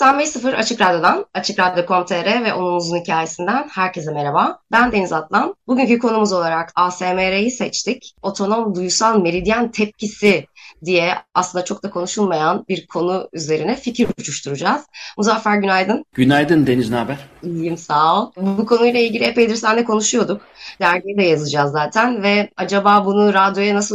...95.0 Açık Radyo'dan, Açık Radyo.com.tr ve onun uzun hikayesinden herkese merhaba. Ben Deniz Atlan. Bugünkü konumuz olarak ASMR'yi seçtik. Otonom duysal meridyen tepkisi diye aslında çok da konuşulmayan bir konu üzerine fikir uçuşturacağız. Muzaffer günaydın. Günaydın Deniz, ne haber? İyiyim sağ ol. Bu konuyla ilgili epeydir seninle konuşuyorduk. Dergiye de yazacağız zaten ve acaba bunu radyoya nasıl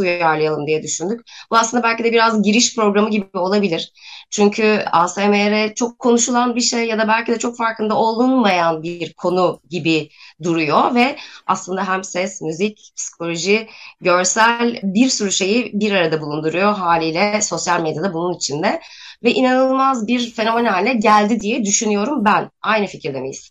uyarlayalım diye düşündük. Bu aslında belki de biraz giriş programı gibi olabilir. Çünkü ASMR çok konuşulan bir şey ya da belki de çok farkında olunmayan bir konu gibi duruyor ve aslında hem ses, müzik, psikoloji, görsel bir sürü şeyi bir arada bulunduruyor haliyle sosyal medyada bunun içinde ve inanılmaz bir fenomen haline geldi diye düşünüyorum ben. Aynı fikirde miyiz?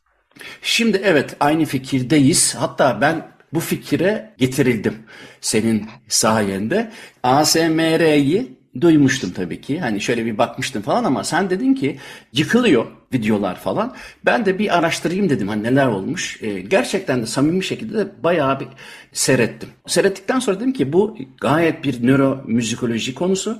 Şimdi evet aynı fikirdeyiz. Hatta ben bu fikire getirildim senin sayende. ASMR'yi duymuştum tabii ki. Hani şöyle bir bakmıştım falan ama sen dedin ki yıkılıyor videolar falan. Ben de bir araştırayım dedim hani neler olmuş. Ee, gerçekten de samimi şekilde de bayağı bir seyrettim. Seyrettikten sonra dedim ki bu gayet bir nöromüzikoloji konusu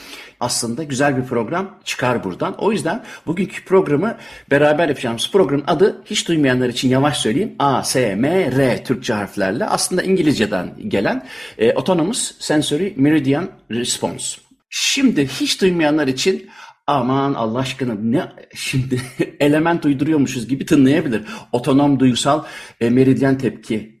aslında güzel bir program çıkar buradan. O yüzden bugünkü programı beraber yapacağımız programın adı hiç duymayanlar için yavaş söyleyeyim A, S, M, R Türkçe harflerle aslında İngilizceden gelen e, Autonomous Sensory Meridian Response. Şimdi hiç duymayanlar için aman Allah aşkına ne şimdi element uyduruyormuşuz gibi tınlayabilir. Otonom duysal e, meridyen tepki.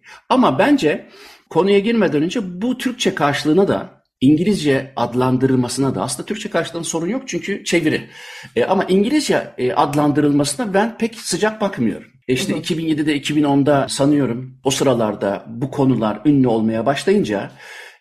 Ama bence konuya girmeden önce bu Türkçe karşılığına da İngilizce adlandırılmasına da aslında Türkçe karşılığında sorun yok çünkü çeviri. E, ama İngilizce e, adlandırılmasına ben pek sıcak bakmıyorum. E işte 2007'de 2010'da sanıyorum o sıralarda bu konular ünlü olmaya başlayınca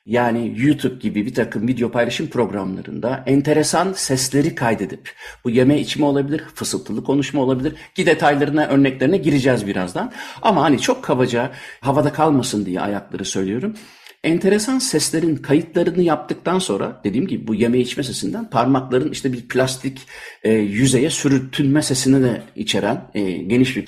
yani YouTube gibi bir takım video paylaşım programlarında enteresan sesleri kaydedip bu yeme içme olabilir, fısıltılı konuşma olabilir ki detaylarına, örneklerine gireceğiz birazdan. Ama hani çok kabaca havada kalmasın diye ayakları söylüyorum enteresan seslerin kayıtlarını yaptıktan sonra dediğim gibi bu yeme içme sesinden parmakların işte bir plastik e, yüzeye sürtünme sesini de içeren e, geniş bir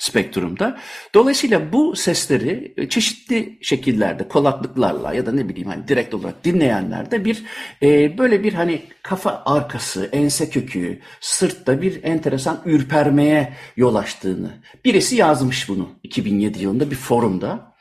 spektrumda. Dolayısıyla bu sesleri e, çeşitli şekillerde kulaklıklarla ya da ne bileyim hani direkt olarak dinleyenlerde bir e, böyle bir hani kafa arkası, ense kökü, sırtta bir enteresan ürpermeye yol açtığını birisi yazmış bunu 2007 yılında bir forumda.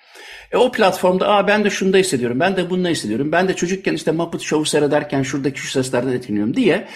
E o platformda Aa, ben de şunda hissediyorum, ben de bununla hissediyorum, ben de çocukken işte Muppet Show'u seyrederken şuradaki şu seslerden etkileniyorum diye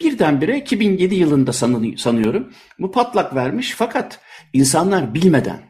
birdenbire 2007 yılında sanıyorum bu patlak vermiş. Fakat insanlar bilmeden,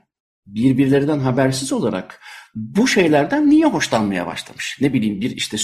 birbirlerinden habersiz olarak bu şeylerden niye hoşlanmaya başlamış? Ne bileyim bir işte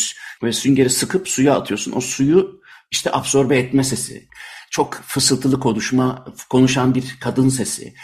böyle süngeri sıkıp suya atıyorsun. O suyu işte absorbe etme sesi. Çok fısıltılı konuşma, konuşan bir kadın sesi.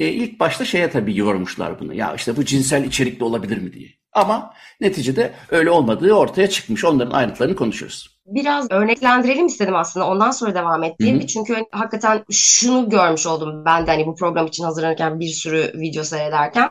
E, ilk başta şeye tabii yormuşlar bunu. Ya işte bu cinsel içerikli olabilir mi diye. Ama neticede öyle olmadığı ortaya çıkmış. Onların ayrıntılarını konuşuyoruz. Biraz örneklendirelim istedim aslında. Ondan sonra devam ettiğim. Çünkü hakikaten şunu görmüş oldum ben de hani bu program için hazırlanırken bir sürü video seyrederken.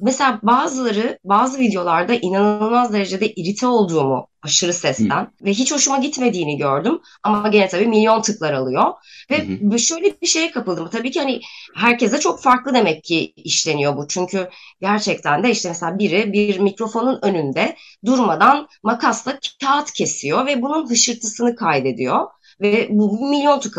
Mesela bazıları bazı videolarda inanılmaz derecede irite olduğumu aşırı sesten Hı. ve hiç hoşuma gitmediğini gördüm. Ama gene tabii milyon tıklar alıyor. Ve Hı. şöyle bir şeye kapıldım. Tabii ki hani herkese çok farklı demek ki işleniyor bu. Çünkü gerçekten de işte mesela biri bir mikrofonun önünde durmadan makasla kağıt kesiyor ve bunun hışırtısını kaydediyor. Ve bu milyon tık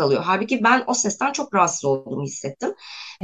alıyor. Halbuki ben o sesten çok rahatsız olduğumu hissettim.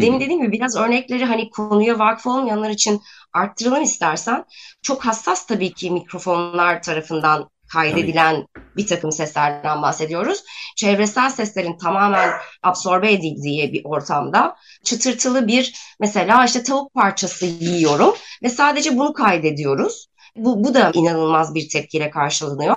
Demin dediğim gibi biraz örnekleri hani konuya vakıf olmayanlar için arttıralım istersen. Çok hassas tabii ki mikrofonlar tarafından kaydedilen Tabii. bir takım seslerden bahsediyoruz. Çevresel seslerin tamamen absorbe edildiği bir ortamda çıtırtılı bir mesela işte tavuk parçası yiyorum ve sadece bunu kaydediyoruz. Bu, bu da inanılmaz bir tepkiyle karşılanıyor.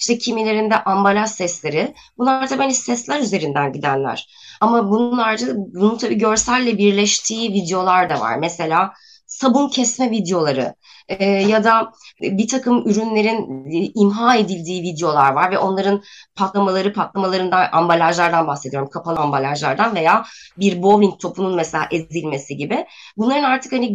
İşte kimilerinde ambalaj sesleri. Bunlar tabii hani sesler üzerinden gidenler. Ama bunun haricinde bunun tabii görselle birleştiği videolar da var. Mesela sabun kesme videoları e, ya da bir takım ürünlerin imha edildiği videolar var ve onların patlamaları patlamalarından ambalajlardan bahsediyorum kapalı ambalajlardan veya bir bowling topunun mesela ezilmesi gibi bunların artık hani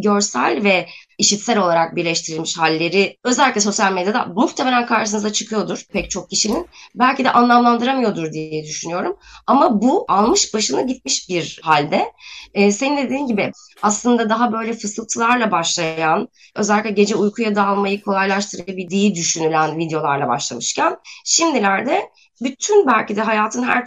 görsel ve işitsel olarak birleştirilmiş halleri özellikle sosyal medyada muhtemelen karşınıza çıkıyordur pek çok kişinin. Belki de anlamlandıramıyordur diye düşünüyorum. Ama bu almış başını gitmiş bir halde. Ee, senin dediğin gibi aslında daha böyle fısıltılarla başlayan, özellikle gece uykuya dalmayı kolaylaştırabildiği düşünülen videolarla başlamışken şimdilerde bütün belki de hayatın her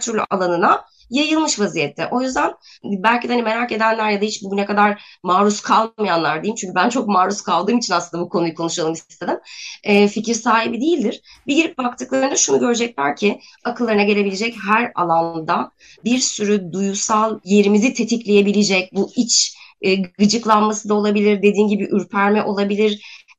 türlü alanına yayılmış vaziyette. O yüzden belki de hani merak edenler ya da hiç bugüne kadar maruz kalmayanlar diyeyim. Çünkü ben çok maruz kaldığım için aslında bu konuyu konuşalım istedim. E, fikir sahibi değildir. Bir girip baktıklarında şunu görecekler ki akıllarına gelebilecek her alanda bir sürü duyusal yerimizi tetikleyebilecek bu iç e, gıcıklanması da olabilir. Dediğin gibi ürperme olabilir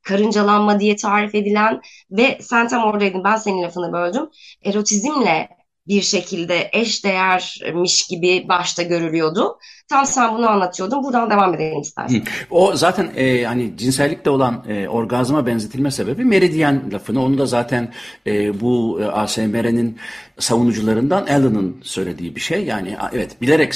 karıncalanma diye tarif edilen ve sen tam oradaydın ben senin lafını böldüm. Erotizmle bir şekilde eş değermiş gibi başta görülüyordu. Tam sen bunu anlatıyordun. Buradan devam edelim istersen. O zaten e, hani cinsellikte olan e, orgazma benzetilme sebebi meridyen lafını. Onu da zaten e, bu e, ASMR'nin savunucularından Allen'ın söylediği bir şey. Yani evet bilerek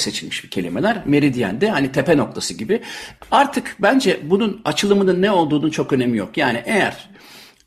seçilmiş bir kelimeler. Meridyen de hani tepe noktası gibi. Artık bence bunun açılımının ne olduğunu çok önemi yok. Yani eğer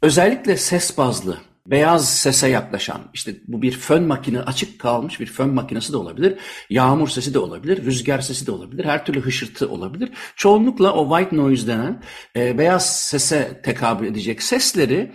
özellikle ses bazlı beyaz sese yaklaşan, işte bu bir fön makine açık kalmış bir fön makinesi de olabilir, yağmur sesi de olabilir, rüzgar sesi de olabilir, her türlü hışırtı olabilir. Çoğunlukla o white noise denen e, beyaz sese tekabül edecek sesleri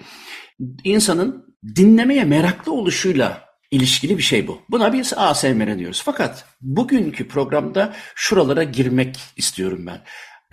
insanın dinlemeye meraklı oluşuyla ilişkili bir şey bu. Buna biz ASMR diyoruz. Fakat bugünkü programda şuralara girmek istiyorum ben.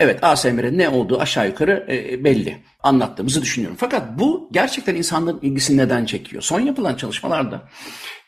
Evet ASMR'in ne olduğu aşağı yukarı e, belli. Anlattığımızı düşünüyorum. Fakat bu gerçekten insanların ilgisini neden çekiyor? Son yapılan çalışmalarda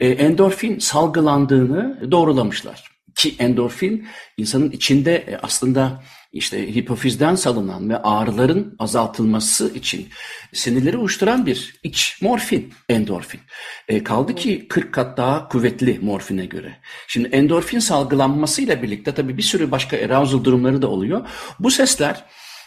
e, endorfin salgılandığını doğrulamışlar. Ki endorfin insanın içinde e, aslında işte hipofizden salınan ve ağrıların azaltılması için sinirleri uyuşturan bir iç morfin, endorfin. E, kaldı ki 40 kat daha kuvvetli morfine göre. Şimdi endorfin salgılanmasıyla birlikte tabii bir sürü başka arousal durumları da oluyor. Bu sesler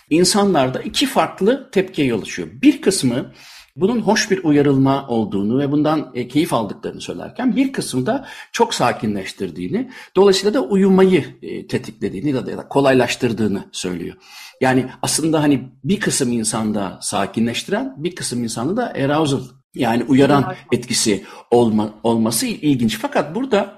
insanlarda iki farklı tepkiye yol açıyor. Bir kısmı bunun hoş bir uyarılma olduğunu ve bundan e, keyif aldıklarını söylerken bir kısmı da çok sakinleştirdiğini, dolayısıyla da uyumayı e, tetiklediğini ya da kolaylaştırdığını söylüyor. Yani aslında hani bir kısım insanda sakinleştiren, bir kısım insanda da arousal yani uyaran etkisi olma, olması ilginç. Fakat burada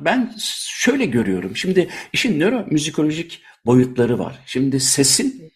ben şöyle görüyorum. Şimdi işin nöromüzikolojik boyutları var. Şimdi sesin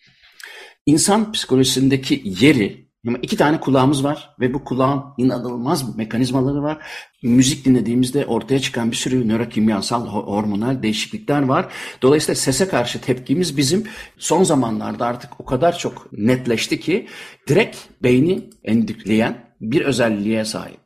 insan psikolojisindeki yeri ama iki tane kulağımız var ve bu kulağın inanılmaz mekanizmaları var. Müzik dinlediğimizde ortaya çıkan bir sürü nörokimyasal hormonal değişiklikler var. Dolayısıyla sese karşı tepkimiz bizim son zamanlarda artık o kadar çok netleşti ki direkt beyni endükleyen bir özelliğe sahip.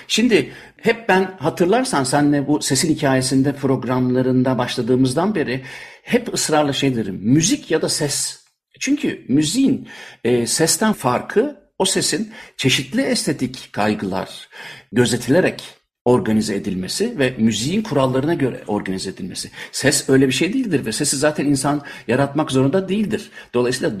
Şimdi hep ben hatırlarsan senle bu sesin hikayesinde programlarında başladığımızdan beri hep ısrarla şey derim. Müzik ya da ses çünkü müziğin e, sesten farkı o sesin çeşitli estetik kaygılar gözetilerek organize edilmesi ve müziğin kurallarına göre organize edilmesi. Ses öyle bir şey değildir ve sesi zaten insan yaratmak zorunda değildir. Dolayısıyla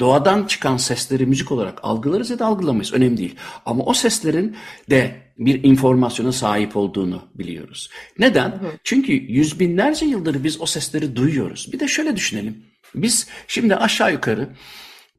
doğadan çıkan sesleri müzik olarak algılarız ya da algılamayız. Önemli değil. Ama o seslerin de bir informasyona sahip olduğunu biliyoruz. Neden? Hı hı. Çünkü yüz binlerce yıldır biz o sesleri duyuyoruz. Bir de şöyle düşünelim. Biz şimdi aşağı yukarı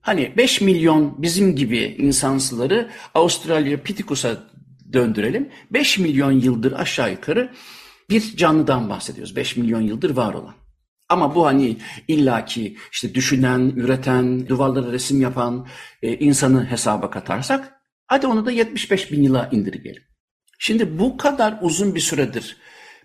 Hani 5 milyon bizim gibi insansıları Avustralya Pitikus'a döndürelim. 5 milyon yıldır aşağı yukarı bir canlıdan bahsediyoruz. 5 milyon yıldır var olan. Ama bu hani illaki işte düşünen, üreten, duvarlara resim yapan e, insanı hesaba katarsak hadi onu da 75 bin yıla indirgeyelim. Şimdi bu kadar uzun bir süredir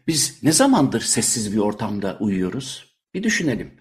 biz ne zamandır sessiz bir ortamda uyuyoruz? Bir düşünelim.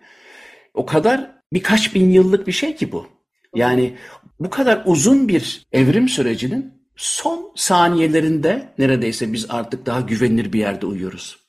O kadar birkaç bin yıllık bir şey ki bu. Yani bu kadar uzun bir evrim sürecinin son saniyelerinde neredeyse biz artık daha güvenilir bir yerde uyuyoruz.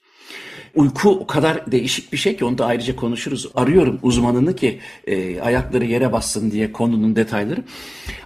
Uyku o kadar değişik bir şey ki onu da ayrıca konuşuruz. Arıyorum uzmanını ki e, ayakları yere bassın diye konunun detayları.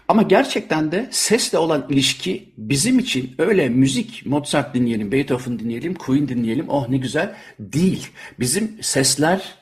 Ama gerçekten de sesle olan ilişki bizim için öyle müzik Mozart dinleyelim, Beethoven dinleyelim, Queen dinleyelim oh ne güzel değil. Bizim sesler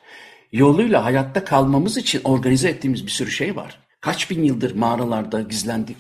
yoluyla hayatta kalmamız için organize ettiğimiz bir sürü şey var. Kaç bin yıldır mağaralarda gizlendik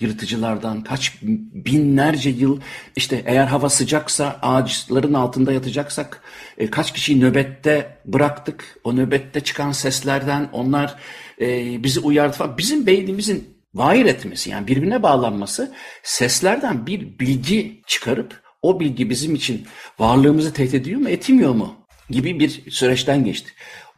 yırtıcılardan. Kaç binlerce yıl işte eğer hava sıcaksa ağaçların altında yatacaksak e, kaç kişiyi nöbette bıraktık. O nöbette çıkan seslerden onlar e, bizi uyardı falan. Bizim beynimizin vair etmesi yani birbirine bağlanması seslerden bir bilgi çıkarıp o bilgi bizim için varlığımızı tehdit ediyor mu etmiyor mu gibi bir süreçten geçti.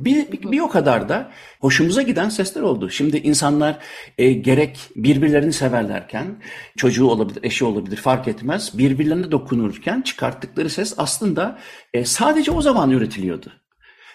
Bir, bir, bir o kadar da hoşumuza giden sesler oldu. Şimdi insanlar e, gerek birbirlerini severlerken, çocuğu olabilir, eşi olabilir fark etmez, birbirlerine dokunurken çıkarttıkları ses aslında e, sadece o zaman üretiliyordu.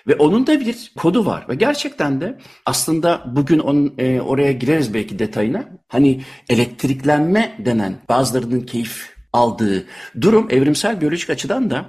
Ve onun da bir kodu var ve gerçekten de aslında bugün onun e, oraya gireriz belki detayına. Hani elektriklenme denen bazılarının keyif aldığı durum evrimsel biyolojik açıdan da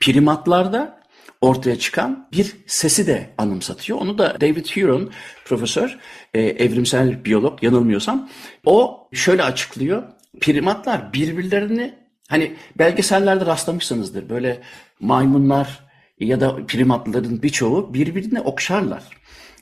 primatlarda ortaya çıkan bir sesi de anımsatıyor. Onu da David Huron profesör, e, evrimsel biyolog yanılmıyorsam o şöyle açıklıyor. Primatlar birbirlerini hani belgesellerde rastlamışsınızdır. Böyle maymunlar ya da primatların birçoğu birbirini okşarlar.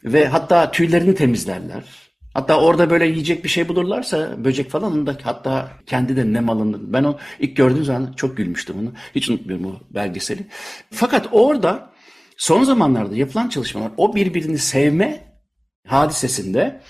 Ve hatta tüylerini temizlerler. Hatta orada böyle yiyecek bir şey bulurlarsa böcek falan da hatta kendi de nem alınır. Ben o ilk gördüğüm zaman çok gülmüştüm onu. Hiç unutmuyorum o belgeseli. Fakat orada son zamanlarda yapılan çalışmalar o birbirini sevme hadisesinde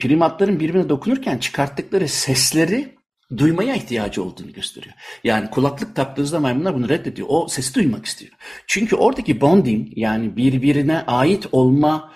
primatların birbirine dokunurken çıkarttıkları sesleri duymaya ihtiyacı olduğunu gösteriyor. Yani kulaklık taktığınızda maymunlar bunu reddediyor. O sesi duymak istiyor. Çünkü oradaki bonding yani birbirine ait olma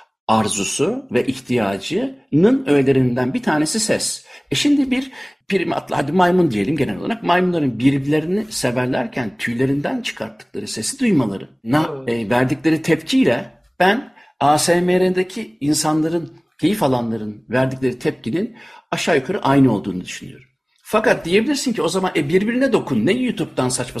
arzusu ve ihtiyacının öğelerinden bir tanesi ses. E şimdi bir primatlı, hadi maymun diyelim genel olarak, maymunların birbirlerini severlerken tüylerinden çıkarttıkları sesi duymaları, na, e, verdikleri tepkiyle ben ASMR'deki insanların, keyif alanların verdikleri tepkinin aşağı yukarı aynı olduğunu düşünüyorum. Fakat diyebilirsin ki o zaman e, birbirine dokun. Ne YouTube'dan saçma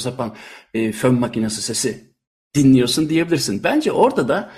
sapan e, fön makinesi sesi dinliyorsun diyebilirsin. Bence orada da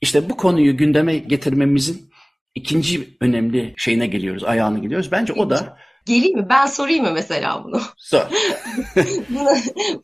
işte bu konuyu gündeme getirmemizin ikinci önemli şeyine geliyoruz, ayağına geliyoruz. Bence o da Geleyim mi? Ben sorayım mı mesela bunu? Sor. buna,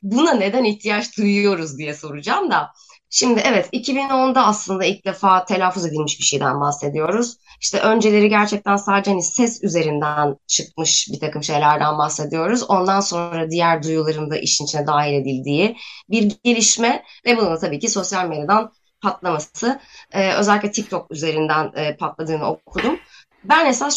buna neden ihtiyaç duyuyoruz diye soracağım da. Şimdi evet 2010'da aslında ilk defa telaffuz edilmiş bir şeyden bahsediyoruz. İşte önceleri gerçekten sadece hani ses üzerinden çıkmış bir takım şeylerden bahsediyoruz. Ondan sonra diğer duyuların da işin içine dahil edildiği bir gelişme ve bunun tabii ki sosyal medyadan patlaması. Ee, özellikle TikTok üzerinden e, patladığını okudum. Ben esas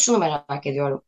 şunu merak ediyorum.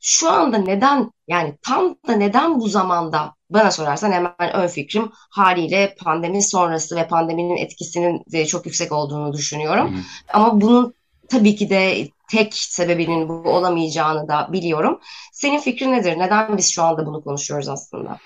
Şu anda neden yani tam da neden bu zamanda bana sorarsan hemen ön fikrim haliyle pandemi sonrası ve pandeminin etkisinin de çok yüksek olduğunu düşünüyorum. Hı. Ama bunun tabii ki de tek sebebinin bu olamayacağını da biliyorum. Senin fikrin nedir? Neden biz şu anda bunu konuşuyoruz aslında?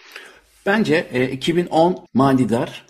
Bence e, 2010 manidar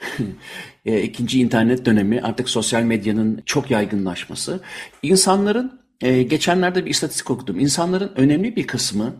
e, ikinci internet dönemi artık sosyal medyanın çok yaygınlaşması. İnsanların e, geçenlerde bir istatistik okudum. İnsanların önemli bir kısmı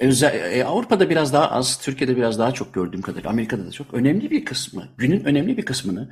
özel, e, Avrupa'da biraz daha az, Türkiye'de biraz daha çok gördüğüm kadarıyla, Amerika'da da çok önemli bir kısmı, günün önemli bir kısmını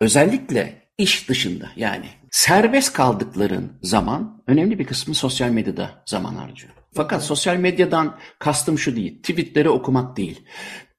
özellikle iş dışında yani serbest kaldıkların zaman önemli bir kısmı sosyal medyada zaman harcıyor. Fakat sosyal medyadan kastım şu değil, tweetleri okumak değil.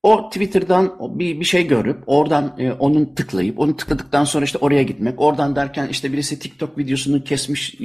O Twitter'dan bir, bir şey görüp oradan e, onun tıklayıp onu tıkladıktan sonra işte oraya gitmek. Oradan derken işte birisi TikTok videosunu kesmiş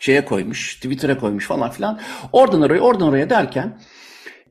şeye koymuş, Twitter'a koymuş falan filan. Oradan oraya, oradan oraya derken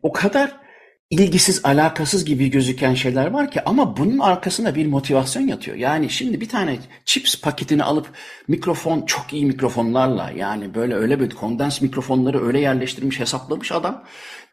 o kadar ilgisiz, alakasız gibi gözüken şeyler var ki ama bunun arkasında bir motivasyon yatıyor. Yani şimdi bir tane chips paketini alıp mikrofon, çok iyi mikrofonlarla yani böyle öyle bir kondens mikrofonları öyle yerleştirmiş, hesaplamış adam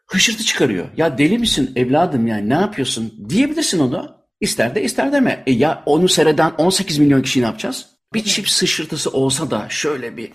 hışırtı çıkarıyor. Ya deli misin evladım yani ne yapıyorsun diyebilirsin onu. İster de ister deme. E ya onu seyreden 18 milyon kişi ne yapacağız? Bir çift sıçırtısı olsa da şöyle bir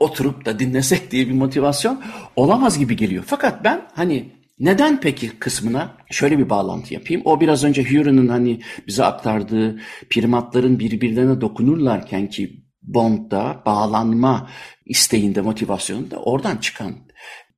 oturup da dinlesek diye bir motivasyon olamaz gibi geliyor. Fakat ben hani neden peki kısmına şöyle bir bağlantı yapayım. O biraz önce Huron'un hani bize aktardığı primatların birbirlerine dokunurlarken ki bondda, bağlanma isteğinde, motivasyonunda oradan çıkan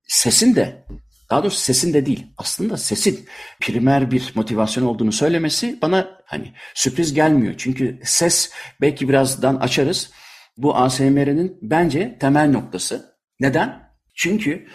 sesin de daha doğrusu sesin de değil. Aslında sesin primer bir motivasyon olduğunu söylemesi bana hani sürpriz gelmiyor. Çünkü ses belki birazdan açarız. Bu ASMR'nin bence temel noktası. Neden? Çünkü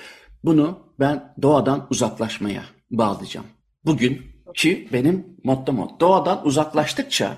bunu ben doğadan uzaklaşmaya bağlayacağım. Bugün ki benim mottom o. Doğadan uzaklaştıkça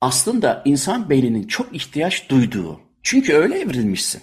aslında insan beyninin çok ihtiyaç duyduğu. Çünkü öyle evrilmişsin.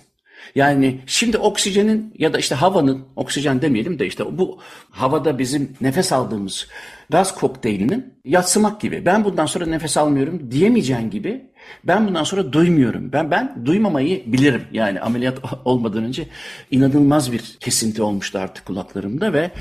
Yani şimdi oksijenin ya da işte havanın, oksijen demeyelim de işte bu havada bizim nefes aldığımız gaz kokteylinin yatsımak gibi. Ben bundan sonra nefes almıyorum diyemeyeceğin gibi ben bundan sonra duymuyorum. Ben ben duymamayı bilirim. Yani ameliyat olmadan önce inanılmaz bir kesinti olmuştu artık kulaklarımda ve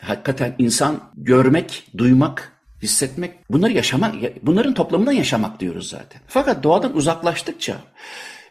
hakikaten insan görmek, duymak, hissetmek, bunları yaşamak, bunların toplamından yaşamak diyoruz zaten. Fakat doğadan uzaklaştıkça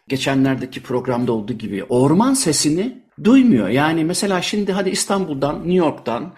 geçenlerdeki programda olduğu gibi orman sesini duymuyor. Yani mesela şimdi hadi İstanbul'dan, New York'tan,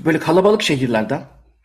böyle kalabalık şehirlerden,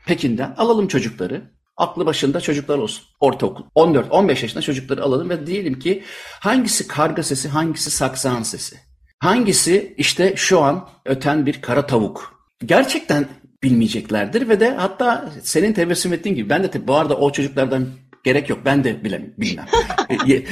Pekin'den alalım çocukları. Aklı başında çocuklar olsun. Ortaokul. 14-15 yaşında çocukları alalım ve diyelim ki hangisi karga sesi, hangisi saksan sesi? Hangisi işte şu an öten bir kara tavuk? Gerçekten bilmeyeceklerdir ve de hatta senin tebessüm ettiğin gibi ben de bu arada o çocuklardan Gerek yok ben de bilem, bilmem. e,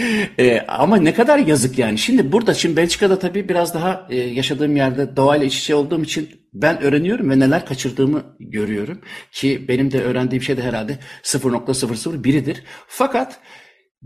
e, ama ne kadar yazık yani. Şimdi burada şimdi Belçika'da tabii biraz daha e, yaşadığım yerde doğayla iç içe olduğum için ben öğreniyorum ve neler kaçırdığımı görüyorum. Ki benim de öğrendiğim şey de herhalde 0.001'idir. Fakat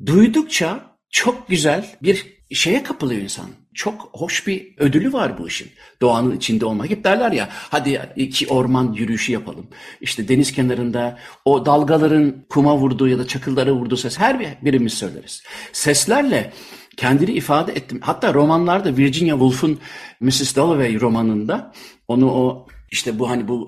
duydukça çok güzel bir şeye kapılıyor insan çok hoş bir ödülü var bu işin. Doğanın içinde olmak. Hep derler ya hadi iki orman yürüyüşü yapalım. İşte deniz kenarında o dalgaların kuma vurduğu ya da çakıllara vurduğu ses her birimiz söyleriz. Seslerle kendini ifade ettim. Hatta romanlarda Virginia Woolf'un Mrs. Dalloway romanında onu o işte bu hani bu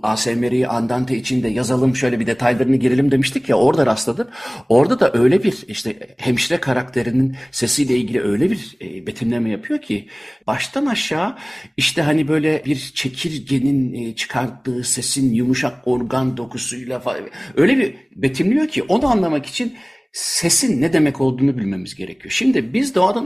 ASMR'yi Andante içinde yazalım şöyle bir detaylarını girelim demiştik ya orada rastladım. Orada da öyle bir işte hemşire karakterinin sesiyle ilgili öyle bir e, betimleme yapıyor ki baştan aşağı işte hani böyle bir çekirgenin e, çıkarttığı sesin yumuşak organ dokusuyla falan öyle bir betimliyor ki onu anlamak için sesin ne demek olduğunu bilmemiz gerekiyor. Şimdi biz doğadan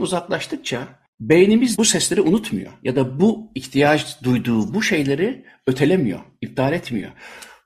uzaklaştıkça beynimiz bu sesleri unutmuyor ya da bu ihtiyaç duyduğu bu şeyleri ötelemiyor, iptal etmiyor.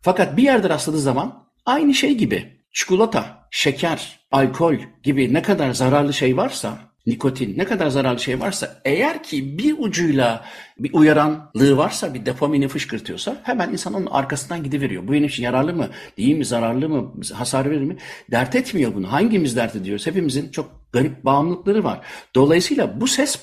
Fakat bir yerde rastladığı zaman aynı şey gibi çikolata, şeker, alkol gibi ne kadar zararlı şey varsa, nikotin ne kadar zararlı şey varsa eğer ki bir ucuyla bir uyaranlığı varsa, bir dopamini fışkırtıyorsa hemen insan onun arkasından gidiveriyor. Bu benim için yararlı mı, değil mi, zararlı mı, hasar verir mi? Dert etmiyor bunu. Hangimiz dert ediyoruz? Hepimizin çok garip bağımlılıkları var. Dolayısıyla bu ses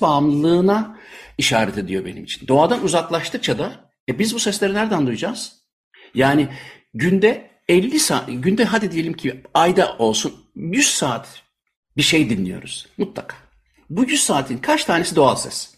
bağımlılığına işaret ediyor benim için. Doğadan uzaklaştıkça da e biz bu sesleri nereden duyacağız? Yani günde 50 saat, günde hadi diyelim ki ayda olsun 100 saat bir şey dinliyoruz mutlaka. Bu 100 saatin kaç tanesi doğal ses?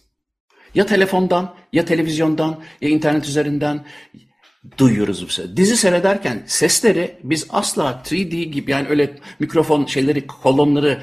Ya telefondan, ya televizyondan, ya internet üzerinden duyuyoruz bu sesi. Dizi seyrederken sesleri biz asla 3D gibi yani öyle mikrofon şeyleri, kolonları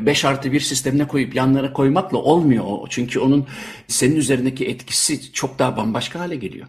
5 artı 1 sistemine koyup yanlara koymakla olmuyor o. Çünkü onun senin üzerindeki etkisi çok daha bambaşka hale geliyor.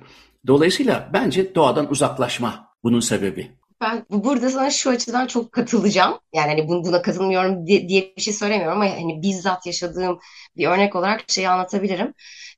Dolayısıyla bence doğadan uzaklaşma bunun sebebi. Ben burada sana şu açıdan çok katılacağım. Yani hani buna katılmıyorum diye bir şey söylemiyorum ama hani bizzat yaşadığım bir örnek olarak şeyi anlatabilirim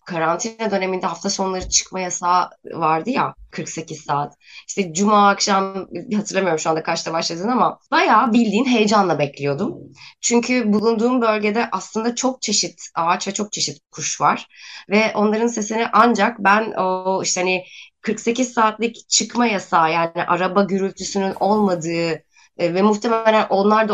karantina döneminde hafta sonları çıkma yasağı vardı ya 48 saat. İşte cuma akşam hatırlamıyorum şu anda kaçta başladığını ama bayağı bildiğin heyecanla bekliyordum. Çünkü bulunduğum bölgede aslında çok çeşit ağaç ve çok çeşit kuş var. Ve onların sesini ancak ben o işte hani 48 saatlik çıkma yasağı yani araba gürültüsünün olmadığı e, ve muhtemelen onlar da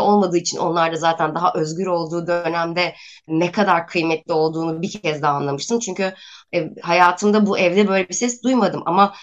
olmadığı için onlar da zaten daha özgür olduğu dönemde ne kadar kıymetli olduğunu bir kez daha anlamıştım. Çünkü e, hayatımda bu evde böyle bir ses duymadım ama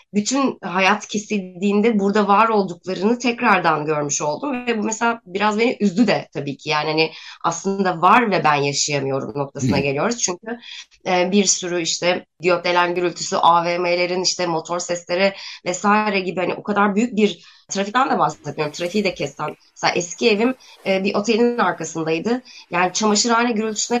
bütün hayat kesildiğinde burada var olduklarını tekrardan görmüş oldum. Ve bu mesela biraz beni üzdü de tabii ki. Yani hani aslında var ve ben yaşayamıyorum noktasına geliyoruz. Çünkü e, bir sürü işte diyotelen gürültüsü AVM'lerin işte motor sesleri vesaire gibi hani o kadar büyük bir Trafikten de bahsetmiyorum. Trafiği de kessen. Mesela eski evim e, bir otelin arkasındaydı. Yani çamaşırhane gürültüsüne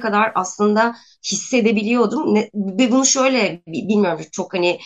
kadar aslında hissedebiliyordum. Ne, ve bunu şöyle bilmiyorum çok hani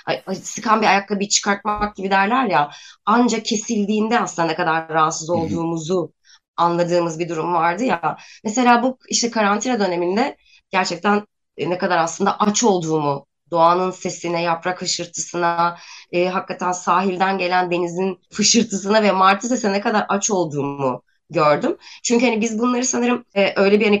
sıkan bir ayakkabıyı çıkartmak gibi derler ya. Ancak kesildiğinde aslında ne kadar rahatsız olduğumuzu anladığımız bir durum vardı ya. Mesela bu işte karantina döneminde gerçekten ne kadar aslında aç olduğumu doğanın sesine, yaprak hışırtısına, e, hakikaten sahilden gelen denizin fışırtısına ve martı sesine ne kadar aç olduğumu gördüm. Çünkü hani biz bunları sanırım e, öyle bir hani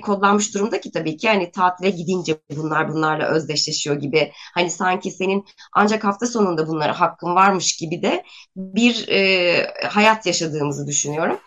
kodlanmış durumda ki tabii ki hani tatile gidince bunlar bunlarla özdeşleşiyor gibi. Hani sanki senin ancak hafta sonunda bunlara hakkın varmış gibi de bir e, hayat yaşadığımızı düşünüyorum.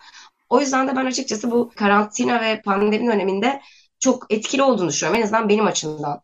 O yüzden de ben açıkçası bu karantina ve pandemi döneminde çok etkili olduğunu düşünüyorum. En azından benim açımdan.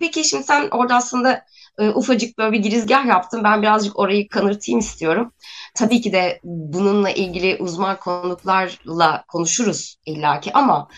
Peki şimdi sen orada aslında e, ufacık böyle bir girizgah yaptın. Ben birazcık orayı kanırtayım istiyorum. Tabii ki de bununla ilgili uzman konuklarla konuşuruz illaki ama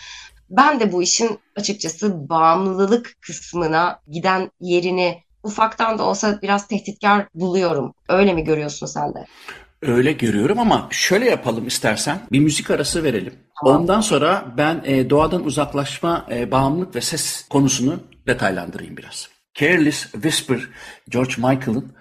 ben de bu işin açıkçası bağımlılık kısmına giden yerini ufaktan da olsa biraz tehditkar buluyorum. Öyle mi görüyorsun sen de? Öyle görüyorum ama şöyle yapalım istersen. Bir müzik arası verelim. Tamam. Ondan sonra ben e, doğadan uzaklaşma, e, bağımlılık ve ses konusunu detaylandırayım biraz. Careless Whisper, George Michael'ın.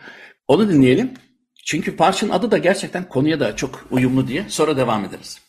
Onu dinleyelim. Çünkü parçanın adı da gerçekten konuya da çok uyumlu diye. Sonra devam ederiz.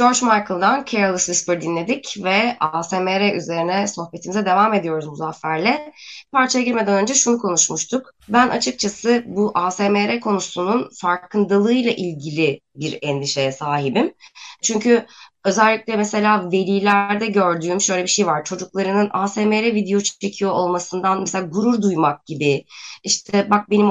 George Michael'dan Careless Whisper dinledik ve ASMR üzerine sohbetimize devam ediyoruz Muzaffer'le. Parçaya girmeden önce şunu konuşmuştuk. Ben açıkçası bu ASMR konusunun farkındalığıyla ilgili bir endişeye sahibim. Çünkü Özellikle mesela velilerde gördüğüm şöyle bir şey var. Çocuklarının ASMR video çekiyor olmasından mesela gurur duymak gibi, işte bak benim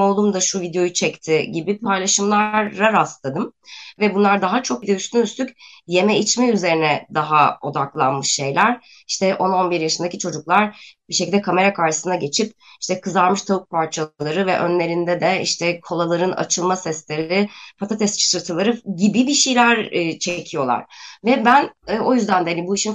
oğlum da şu videoyu çekti gibi paylaşımlara rastladım. Ve bunlar daha çok bir de üstüne üstlük yeme içme üzerine daha odaklanmış şeyler. İşte 10-11 yaşındaki çocuklar bir şekilde kamera karşısına geçip işte kızarmış tavuk parçaları ve önlerinde de işte kolaların açılma sesleri, patates çıtırtıları gibi bir şeyler e, çekiyorlar. Ve ben e, o yüzden de hani bu işin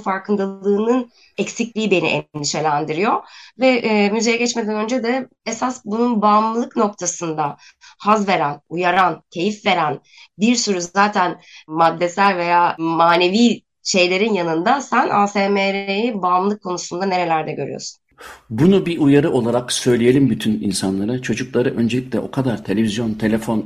farkındalığının eksikliği beni endişelendiriyor. Ve e, müziğe geçmeden önce de esas bunun bağımlılık noktasında haz veren, uyaran, keyif veren bir sürü zaten maddesel veya manevi şeylerin yanında sen ASMR'yi bağımlılık konusunda nerelerde görüyorsun? Bunu bir uyarı olarak söyleyelim bütün insanlara. Çocukları öncelikle o kadar televizyon, telefon,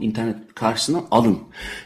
internet karşısına alın.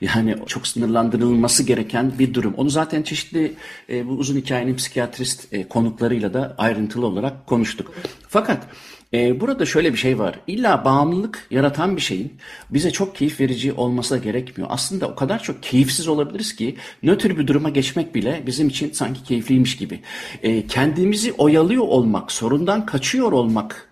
Yani çok sınırlandırılması gereken bir durum. Onu zaten çeşitli e, bu uzun hikayenin psikiyatrist e, konuklarıyla da ayrıntılı olarak konuştuk. Fakat ee, burada şöyle bir şey var. İlla bağımlılık yaratan bir şeyin bize çok keyif verici olması da gerekmiyor. Aslında o kadar çok keyifsiz olabiliriz ki nötr bir duruma geçmek bile bizim için sanki keyifliymiş gibi. Ee, kendimizi oyalıyor olmak, sorundan kaçıyor olmak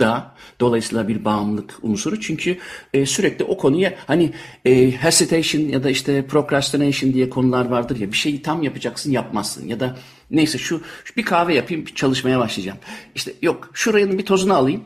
da dolayısıyla bir bağımlılık unsuru. Çünkü e, sürekli o konuya hani e, hesitation ya da işte procrastination diye konular vardır ya bir şeyi tam yapacaksın yapmazsın ya da neyse şu, şu bir kahve yapayım çalışmaya başlayacağım. İşte yok şuranın bir tozunu alayım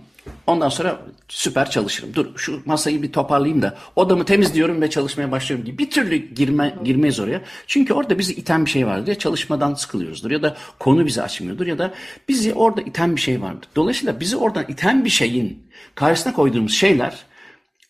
Ondan sonra süper çalışırım. Dur şu masayı bir toparlayayım da odamı temizliyorum ve çalışmaya başlıyorum gibi bir türlü girme, girmeyiz oraya. Çünkü orada bizi iten bir şey vardır ya çalışmadan sıkılıyoruzdur ya da konu bizi açmıyordur ya da bizi orada iten bir şey vardır. Dolayısıyla bizi oradan iten bir şeyin karşısına koyduğumuz şeyler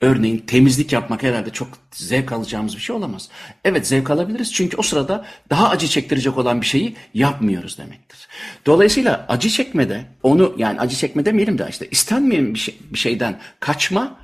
Örneğin temizlik yapmak herhalde çok zevk alacağımız bir şey olamaz. Evet zevk alabiliriz çünkü o sırada daha acı çektirecek olan bir şeyi yapmıyoruz demektir. Dolayısıyla acı çekmede onu yani acı çekme demeyelim de işte istenmeyen bir, şey, bir şeyden kaçma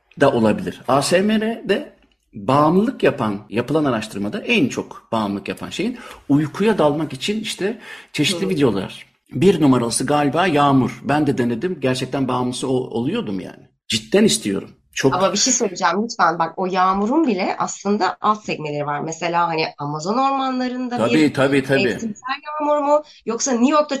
da olabilir. ASMR'de bağımlılık yapan, yapılan araştırmada en çok bağımlılık yapan şeyin uykuya dalmak için işte çeşitli Doğru. videolar. Bir numaralısı galiba yağmur. Ben de denedim. Gerçekten bağımlısı oluyordum yani. Cidden istiyorum. Çok... Ama bir şey söyleyeceğim lütfen bak o yağmurun bile aslında alt segmeleri var. Mesela hani Amazon ormanlarında tabii, bir tabii, tabii. mevsimsel yağmur mu yoksa New York'ta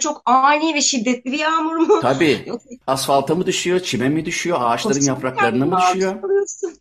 çok ani ve şiddetli bir yağmur mu? Tabii. Yoksa... Asfalta mı düşüyor, çime mi düşüyor, ağaçların Koştum yapraklarına mı düşüyor?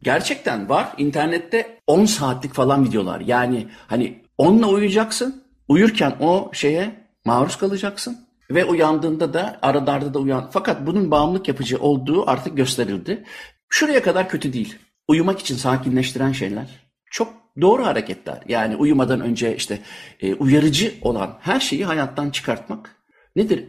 Gerçekten var. İnternette 10 saatlik falan videolar. Yani hani onunla uyuyacaksın. Uyurken o şeye maruz kalacaksın. Ve uyandığında da aradarda da uyan. Fakat bunun bağımlılık yapıcı olduğu artık gösterildi. Şuraya kadar kötü değil. Uyumak için sakinleştiren şeyler. Çok doğru hareketler. Yani uyumadan önce işte e, uyarıcı olan her şeyi hayattan çıkartmak. Nedir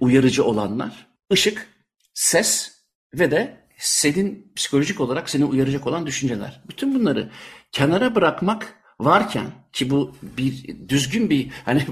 uyarıcı olanlar? Işık, ses ve de senin psikolojik olarak seni uyaracak olan düşünceler. Bütün bunları kenara bırakmak varken ki bu bir düzgün bir hani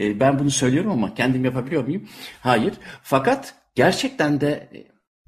e, ben bunu söylüyorum ama kendim yapabiliyor muyum? Hayır. Fakat gerçekten de e,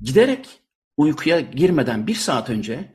giderek uykuya girmeden bir saat önce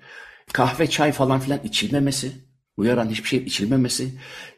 kahve, çay falan filan içilmemesi, uyaran hiçbir şey içilmemesi,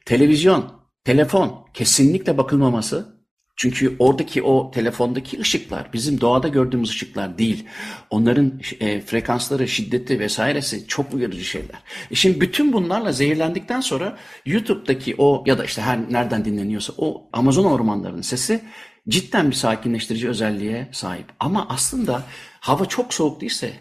televizyon, telefon kesinlikle bakılmaması. Çünkü oradaki o telefondaki ışıklar bizim doğada gördüğümüz ışıklar değil. Onların e, frekansları, şiddeti vesairesi çok uyarıcı şeyler. E şimdi bütün bunlarla zehirlendikten sonra YouTube'daki o ya da işte her nereden dinleniyorsa o Amazon ormanlarının sesi cidden bir sakinleştirici özelliğe sahip. Ama aslında hava çok soğuk değilse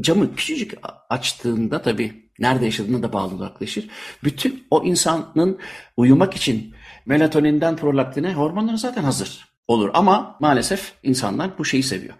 camı küçücük açtığında tabii nerede yaşadığına da bağlı yaklaşır. Bütün o insanın uyumak için melatoninden prolaktine hormonları zaten hazır. olur. Ama maalesef insanlar bu şeyi seviyor.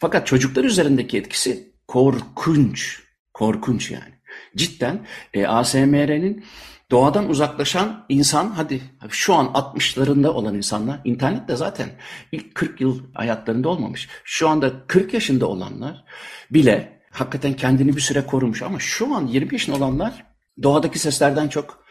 Fakat çocuklar üzerindeki etkisi korkunç. Korkunç yani. Cidden e, ASMR'nin doğadan uzaklaşan insan hadi şu an 60'larında olan insanlar internet de zaten ilk 40 yıl hayatlarında olmamış. Şu anda 40 yaşında olanlar bile hakikaten kendini bir süre korumuş ama şu an 20 yaşında olanlar doğadaki seslerden çok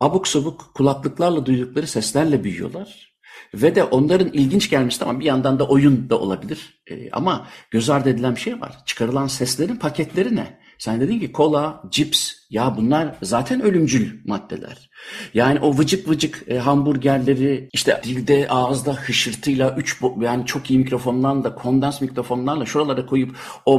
abuk sabuk kulaklıklarla duydukları seslerle büyüyorlar. Ve de onların ilginç gelmesi tamam bir yandan da oyun da olabilir. E, ama göz ardı edilen bir şey var. Çıkarılan seslerin paketleri ne? Sen dedin ki kola, cips ya bunlar zaten ölümcül maddeler. Yani o vıcık vıcık e, hamburgerleri işte dilde ağızda hışırtıyla üç yani çok iyi mikrofonlarla kondans mikrofonlarla şuralara koyup o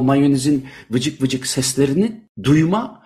mayonezin vıcık vıcık seslerini duyma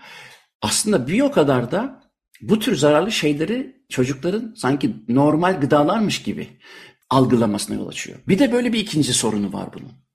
aslında bir o kadar da bu tür zararlı şeyleri çocukların sanki normal gıdalarmış gibi algılamasına yol açıyor. Bir de böyle bir ikinci sorunu var bunun.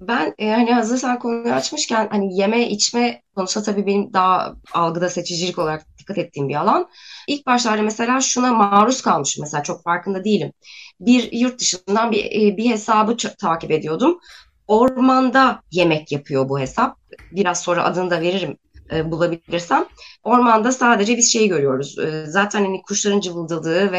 Ben e, hani hazır sen konuyu açmışken hani yeme içme konusu tabii benim daha algıda seçicilik olarak dikkat ettiğim bir alan. İlk başlarda mesela şuna maruz kalmışım mesela çok farkında değilim. Bir yurt dışından bir, e, bir hesabı takip ediyordum. Ormanda yemek yapıyor bu hesap. Biraz sonra adını da veririm e, bulabilirsem. Ormanda sadece biz şeyi görüyoruz. E, zaten hani kuşların cıvıldadığı ve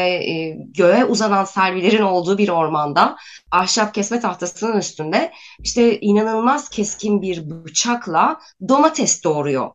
e, göğe uzanan servilerin olduğu bir ormanda ahşap kesme tahtasının üstünde işte inanılmaz keskin bir bıçakla domates doğuruyor.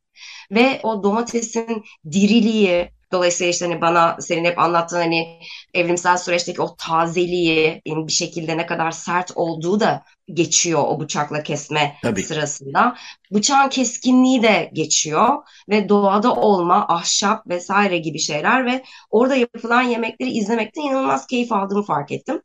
Ve o domatesin diriliği, Dolayısıyla işte hani bana senin hep anlattığın hani evrimsel süreçteki o tazeliği bir şekilde ne kadar sert olduğu da geçiyor o bıçakla kesme Tabii. sırasında. Bıçağın keskinliği de geçiyor ve doğada olma, ahşap vesaire gibi şeyler ve orada yapılan yemekleri izlemekten inanılmaz keyif aldığımı fark ettim.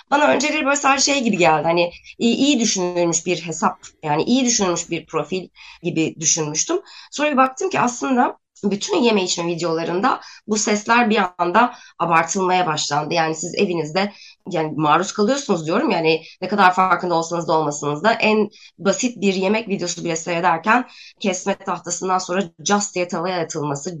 Bana önceleri böyle sadece şey gibi geldi hani iyi, iyi düşünülmüş bir hesap yani iyi düşünülmüş bir profil gibi düşünmüştüm. Sonra bir baktım ki aslında bütün yeme içme videolarında bu sesler bir anda abartılmaya başlandı. Yani siz evinizde yani maruz kalıyorsunuz diyorum yani ne kadar farkında olsanız da olmasanız da en basit bir yemek videosu bile seyrederken kesme tahtasından sonra just diye tavaya atılması,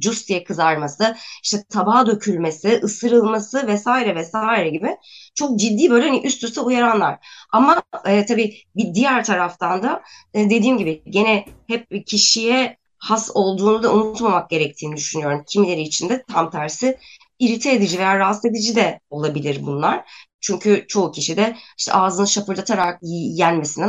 just diye kızarması, işte tabağa dökülmesi, ısırılması vesaire vesaire gibi çok ciddi böyle hani üst üste uyaranlar. Ama e, tabii bir diğer taraftan da e, dediğim gibi gene hep kişiye has olduğunu da unutmamak gerektiğini düşünüyorum. Kimileri için de tam tersi irite edici veya rahatsız edici de olabilir bunlar. Çünkü çoğu kişi de işte ağzını şapırdatarak yenmesinden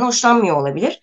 hoşlanmıyor olabilir.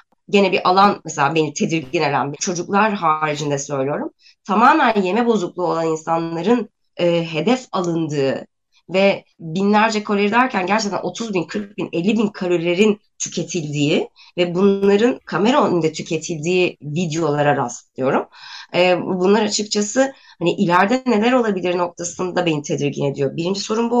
Gene bir alan mesela beni tedirgin eden çocuklar haricinde söylüyorum. Tamamen yeme bozukluğu olan insanların e, hedef alındığı ve binlerce kalori derken gerçekten 30 bin, 40 bin, 50 bin kalorilerin tüketildiği ve bunların kamera önünde tüketildiği videolara rastlıyorum. E, bunlar açıkçası hani ileride neler olabilir noktasında beni tedirgin ediyor. Birinci sorun bu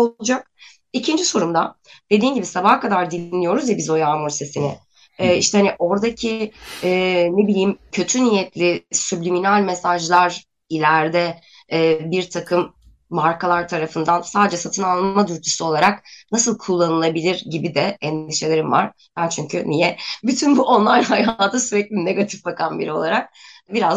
olacak. İkinci sorum da dediğin gibi sabaha kadar dinliyoruz ya biz o yağmur sesini. Ee, işte hani oradaki e, ne bileyim kötü niyetli subliminal mesajlar ileride e, bir takım markalar tarafından sadece satın alma dürtüsü olarak nasıl kullanılabilir gibi de endişelerim var. Ben çünkü niye? Bütün bu online hayata sürekli negatif bakan biri olarak biraz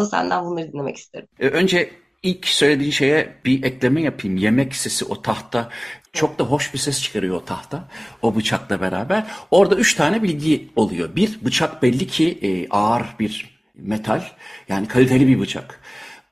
da senden bunları dinlemek isterim. E, önce ilk söylediğin şeye bir ekleme yapayım. Yemek sesi o tahta çok da hoş bir ses çıkarıyor o tahta. O bıçakla beraber. Orada üç tane bilgi oluyor. Bir, bıçak belli ki e, ağır bir metal. Yani kaliteli bir bıçak.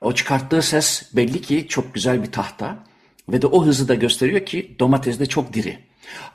O çıkarttığı ses belli ki çok güzel bir tahta ve de o hızı da gösteriyor ki domates de çok diri.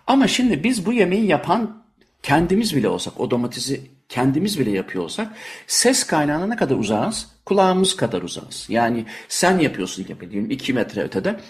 Ama şimdi biz bu yemeği yapan kendimiz bile olsak, o domatesi kendimiz bile yapıyor olsak ses kaynağına ne kadar uzağız? Kulağımız kadar uzağız. Yani sen yapıyorsun gibi diyelim 2 metre ötede.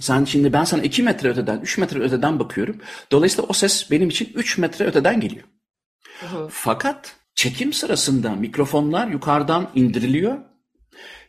Sen şimdi ben sana 2 metre öteden, 3 metre öteden bakıyorum. Dolayısıyla o ses benim için 3 metre öteden geliyor. Hı hı. Fakat çekim sırasında mikrofonlar yukarıdan indiriliyor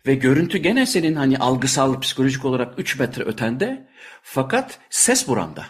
ve görüntü gene senin hani algısal psikolojik olarak 3 metre ötende fakat ses buranda.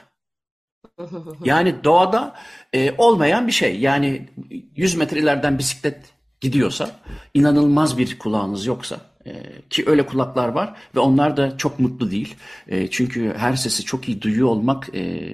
Yani doğada e, olmayan bir şey. Yani 100 metre ileriden bisiklet gidiyorsa, inanılmaz bir kulağınız yoksa e, ki öyle kulaklar var ve onlar da çok mutlu değil. E, çünkü her sesi çok iyi duyuyor olmak e,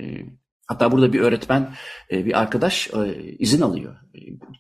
hatta burada bir öğretmen, e, bir arkadaş e, izin alıyor.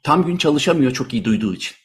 Tam gün çalışamıyor çok iyi duyduğu için.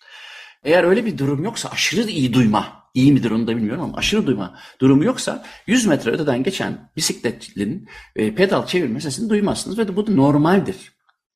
Eğer öyle bir durum yoksa aşırı iyi duyma iyi midir onu da bilmiyorum ama aşırı duyma durumu yoksa 100 metre öteden geçen bisikletlinin e, pedal çevirme sesini duymazsınız ve bu da normaldir.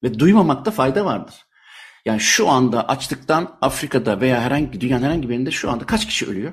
Ve duymamakta fayda vardır. Yani şu anda açlıktan Afrika'da veya herhangi dünyanın herhangi bir yerinde şu anda kaç kişi ölüyor?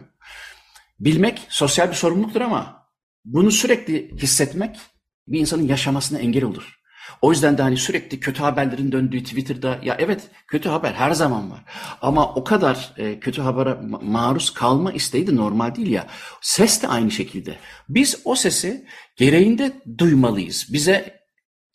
Bilmek sosyal bir sorumluluktur ama bunu sürekli hissetmek bir insanın yaşamasına engel olur. O yüzden de hani sürekli kötü haberlerin döndüğü Twitter'da ya evet kötü haber her zaman var. Ama o kadar e, kötü habere maruz kalma isteği de normal değil ya. Ses de aynı şekilde. Biz o sesi gereğinde duymalıyız. Bize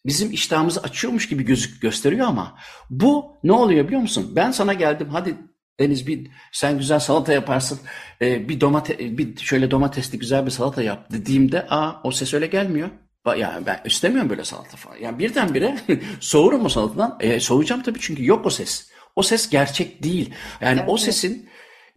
bizim iştahımızı açıyormuş gibi gözük gösteriyor ama bu ne oluyor biliyor musun? Ben sana geldim hadi Deniz bir sen güzel salata yaparsın. E, bir domate bir şöyle domatesli güzel bir salata yap dediğimde aa o ses öyle gelmiyor. Yani ben istemiyorum böyle salata falan. Yani birdenbire soğurum o salatadan. E, soğuyacağım tabii çünkü yok o ses. O ses gerçek değil. Yani evet. o sesin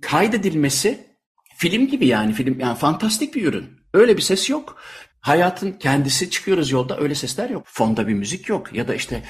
kaydedilmesi film gibi yani film yani fantastik bir ürün. Öyle bir ses yok. Hayatın kendisi çıkıyoruz yolda öyle sesler yok. Fonda bir müzik yok ya da işte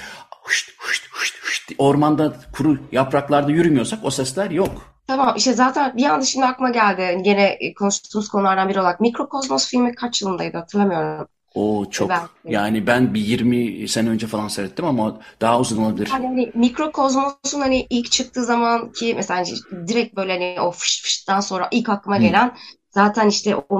hışt hışt hışt hışt ormanda kuru yapraklarda yürümüyorsak o sesler yok. Tamam işte zaten bir anda şimdi aklıma geldi. Yine konuştuğumuz konulardan biri olarak Mikrokosmos filmi kaç yılındaydı hatırlamıyorum. O çok. Belki. Yani ben bir 20 sene önce falan seyrettim ama daha uzun olabilir. Yani hani Mikrokozmos'un hani ilk çıktığı zaman ki mesela hani direkt böyle hani o fış fıştan sonra ilk aklıma gelen hmm. zaten işte o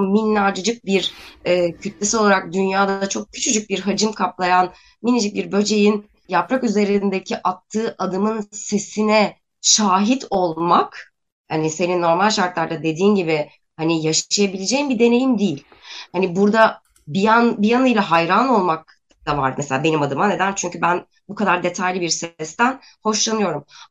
minnacık bir e, kütlesi olarak dünyada çok küçücük bir hacim kaplayan minicik bir böceğin yaprak üzerindeki attığı adımın sesine şahit olmak hani senin normal şartlarda dediğin gibi hani yaşayabileceğin bir deneyim değil. Hani burada bir yan bir yanıyla hayran olmak da var mesela benim adıma. Neden? Çünkü ben bu kadar detaylı bir sesten hoşlanıyorum.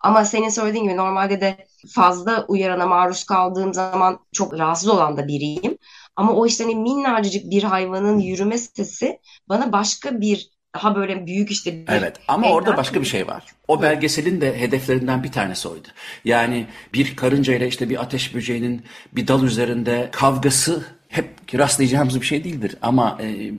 Ama senin söylediğin gibi normalde de fazla uyarana maruz kaldığım zaman çok rahatsız olan da biriyim. Ama o işte hani minnacık bir hayvanın yürüme sesi bana başka bir daha böyle büyük işte bir Evet ama orada başka bir şey var. O belgeselin de hedeflerinden bir tanesi oydu. Yani bir karınca ile işte bir ateş böceğinin bir dal üzerinde kavgası hep rastlayacağımız bir şey değildir. Ama e,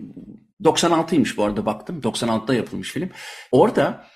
96'ymış bu arada baktım. 96'da yapılmış film. Orada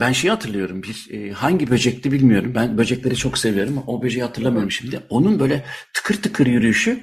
ben şeyi hatırlıyorum. Bir e, hangi böcekti bilmiyorum. Ben böcekleri çok seviyorum. O böceği hatırlamıyorum şimdi. Onun böyle tıkır tıkır yürüyüşü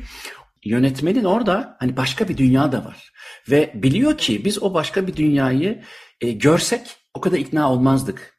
yönetmenin orada hani başka bir dünya da var. Ve biliyor ki biz o başka bir dünyayı e, görsek o kadar ikna olmazdık.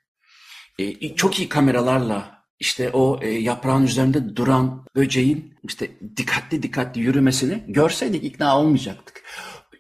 E, çok iyi kameralarla işte o e, yaprağın üzerinde duran böceğin işte dikkatli dikkatli yürümesini görseydik ikna olmayacaktık.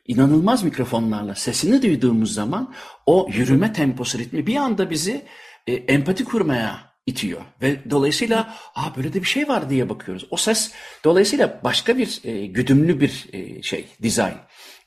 İnanılmaz mikrofonlarla sesini duyduğumuz zaman o yürüme temposu ritmi bir anda bizi e, empati kurmaya itiyor. Ve dolayısıyla Aa, böyle de bir şey var diye bakıyoruz. O ses dolayısıyla başka bir e, güdümlü bir e, şey, dizayn.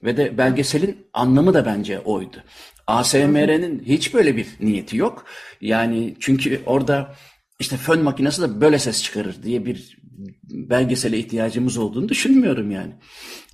Ve de belgeselin anlamı da bence oydu. ASMR'nin hiç böyle bir niyeti yok. Yani çünkü orada işte fön makinesi de böyle ses çıkarır diye bir belgesele ihtiyacımız olduğunu düşünmüyorum yani.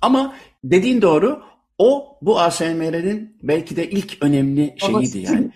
Ama dediğin doğru o bu ASMR'nin belki de ilk önemli şeyiydi yani.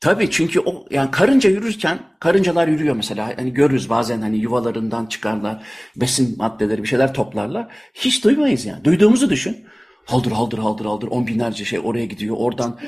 Tabii çünkü o yani karınca yürürken karıncalar yürüyor mesela. Hani görürüz bazen hani yuvalarından çıkarlar besin maddeleri bir şeyler toplarlar. Hiç duymayız yani. Duyduğumuzu düşün. Haldır haldır haldır haldır. On binlerce şey oraya gidiyor. Oradan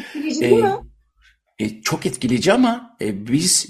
e, e, çok etkileyici ama e, biz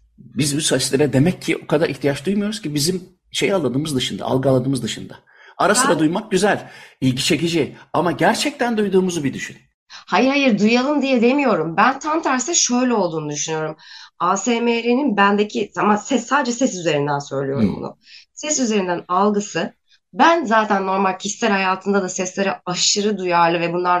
biz bu seslere demek ki o kadar ihtiyaç duymuyoruz ki bizim şey alanımız dışında, algı alanımız dışında. Ara sıra duymak güzel, ilgi çekici ama gerçekten duyduğumuzu bir düşün. Hayır hayır duyalım diye demiyorum. Ben tam tersi şöyle olduğunu düşünüyorum. ASMR'nin bendeki ama ses sadece ses üzerinden söylüyorum hmm. bunu. Ses üzerinden algısı ben zaten normal kişisel hayatında da seslere aşırı duyarlı ve bundan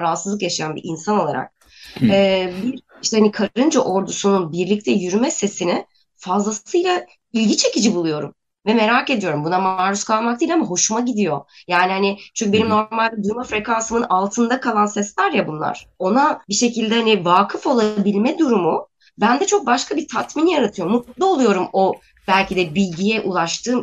rahatsızlık yaşayan bir insan olarak hmm. e, bir işte hani karınca ordusunun birlikte yürüme sesini fazlasıyla ilgi çekici buluyorum. Ve merak ediyorum. Buna maruz kalmak değil ama hoşuma gidiyor. Yani hani çünkü benim normalde duyma frekansımın altında kalan sesler ya bunlar. Ona bir şekilde hani vakıf olabilme durumu bende çok başka bir tatmin yaratıyor. Mutlu oluyorum o belki de bilgiye ulaştığım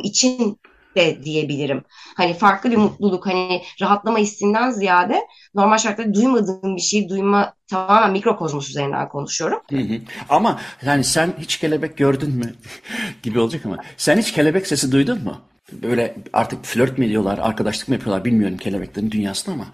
için de diyebilirim. Hani farklı bir mutluluk, hani rahatlama hissinden ziyade normal şartlarda duymadığım bir şeyi duyma tamamen mikrokozmos üzerinden konuşuyorum. Hı hı. Ama yani sen hiç kelebek gördün mü gibi olacak ama sen hiç kelebek sesi duydun mu? Böyle artık flört mü ediyorlar, arkadaşlık mı yapıyorlar bilmiyorum kelebeklerin dünyasında ama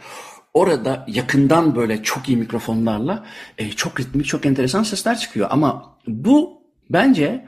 orada yakından böyle çok iyi mikrofonlarla e, çok ritmik, çok enteresan sesler çıkıyor. Ama bu bence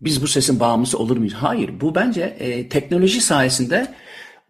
biz bu sesin bağımlısı olur muyuz? Hayır bu bence e, teknoloji sayesinde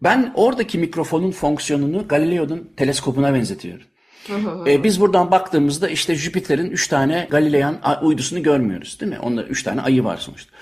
ben oradaki mikrofonun fonksiyonunu Galileo'nun teleskopuna benzetiyorum. E, biz buradan baktığımızda işte Jüpiter'in üç tane Galilean uydusunu görmüyoruz değil mi? Onda üç tane ayı var sonuçta.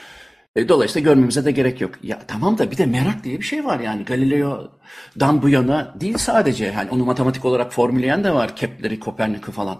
E, dolayısıyla görmemize de gerek yok. Ya tamam da bir de merak diye bir şey var yani. Galileo'dan bu yana değil sadece. Yani onu matematik olarak formüleyen de var. Kepler'i, Kopernik'i falan.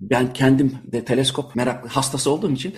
Ben kendim de teleskop meraklı hastası olduğum için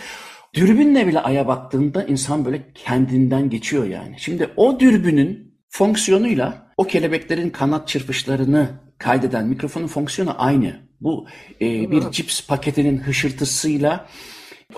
dürbünle bile aya baktığında insan böyle kendinden geçiyor yani. Şimdi o dürbünün fonksiyonuyla o kelebeklerin kanat çırpışlarını kaydeden mikrofonun fonksiyonu aynı. Bu e, bir cips paketinin hışırtısıyla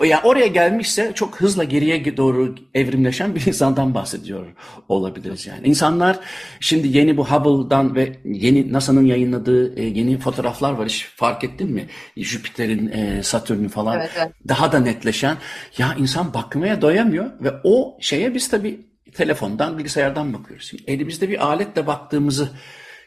yani oraya gelmişse çok hızla geriye doğru evrimleşen bir insandan bahsediyor olabiliriz yani. İnsanlar şimdi yeni bu Hubble'dan ve yeni NASA'nın yayınladığı e, yeni fotoğraflar var hiç fark ettin mi? Jüpiter'in, e, Satürn'ün falan evet, evet. daha da netleşen. Ya insan bakmaya doyamıyor ve o şeye biz tabii telefondan, bilgisayardan bakıyoruz. Şimdi elimizde bir aletle baktığımızı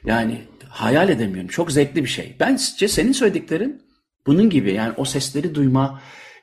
yani hayal edemiyorum. Çok zevkli bir şey. Bence senin söylediklerin bunun gibi yani o sesleri duyma,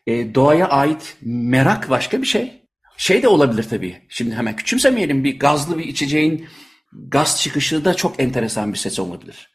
e, doğaya ait merak başka bir şey. Şey de olabilir tabii. Şimdi hemen küçümsemeyelim. Bir gazlı bir içeceğin gaz çıkışı da çok enteresan bir ses olabilir.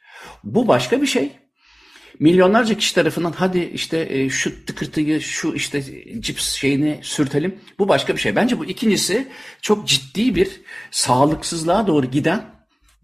Bu başka bir şey. Milyonlarca kişi tarafından hadi işte e, şu tıkırtıyı, şu işte cips şeyini sürtelim. Bu başka bir şey. Bence bu ikincisi çok ciddi bir sağlıksızlığa doğru giden,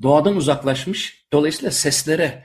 doğadan uzaklaşmış, dolayısıyla seslere,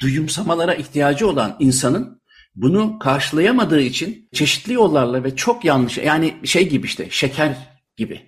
duyumsamalara ihtiyacı olan insanın bunu karşılayamadığı için çeşitli yollarla ve çok yanlış yani şey gibi işte şeker gibi.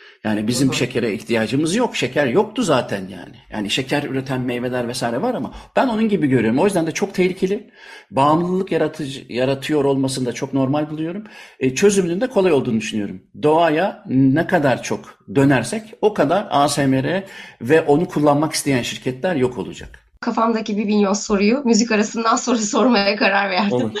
Yani bizim Hı-hı. şekere ihtiyacımız yok. Şeker yoktu zaten yani. Yani şeker üreten meyveler vesaire var ama ben onun gibi görüyorum. O yüzden de çok tehlikeli. Bağımlılık yaratıcı, yaratıyor olmasını da çok normal buluyorum. E, çözümünün de kolay olduğunu düşünüyorum. Doğaya ne kadar çok dönersek o kadar ASMR ve onu kullanmak isteyen şirketler yok olacak kafamdaki bir milyon soruyu müzik arasından sonra sormaya karar verdim. Olur.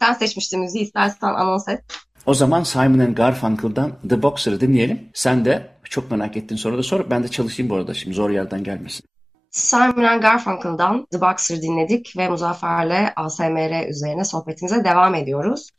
Sen seçmiştin müziği istersen anons et. O zaman Simon Garfunkel'dan The Boxer'ı dinleyelim. Sen de çok merak ettiğin soruda sor. Ben de çalışayım bu arada şimdi zor yerden gelmesin. Simon Garfunkel'dan The Boxer dinledik ve Muzaffer'le ASMR üzerine sohbetimize devam ediyoruz.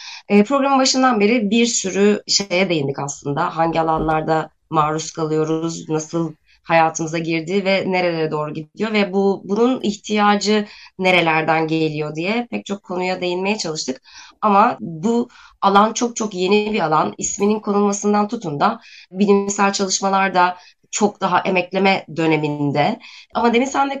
E, programın başından beri bir sürü şeye değindik aslında. Hangi alanlarda maruz kalıyoruz, nasıl hayatımıza girdi ve nerelere doğru gidiyor ve bu bunun ihtiyacı nerelerden geliyor diye pek çok konuya değinmeye çalıştık. Ama bu alan çok çok yeni bir alan. İsminin konulmasından tutun da bilimsel çalışmalarda çok daha emekleme döneminde. Ama demin seninle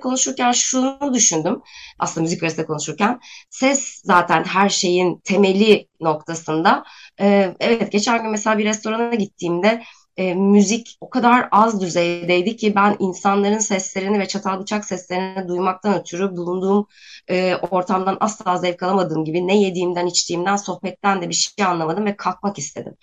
konuşurken şunu düşündüm. Aslında müzik arasında konuşurken. Ses zaten her şeyin temeli noktasında. Ee, evet geçen gün mesela bir restorana gittiğimde e, müzik o kadar az düzeydeydi ki ben insanların seslerini ve çatal bıçak seslerini duymaktan ötürü bulunduğum e, ortamdan asla zevk alamadığım gibi ne yediğimden içtiğimden sohbetten de bir şey anlamadım ve kalkmak istedim.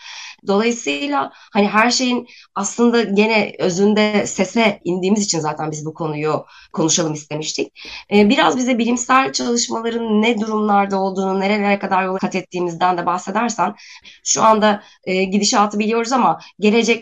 Dolayısıyla hani her şeyin aslında gene özünde sese indiğimiz için zaten biz bu konuyu konuşalım istemiştik. E, biraz bize bilimsel çalışmaların ne durumlarda olduğunu, nerelere kadar yol kat ettiğimizden de bahsedersen şu anda e, gidişatı biliyoruz ama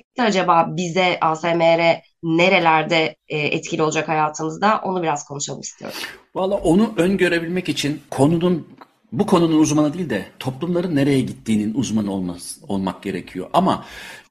gelecekte acaba bize ASMR nerelerde e, etkili olacak hayatımızda onu biraz konuşalım istiyorum. Valla onu öngörebilmek için konunun bu konunun uzmanı değil de toplumların nereye gittiğinin uzmanı olmaz, olmak gerekiyor. Ama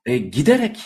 e, giderek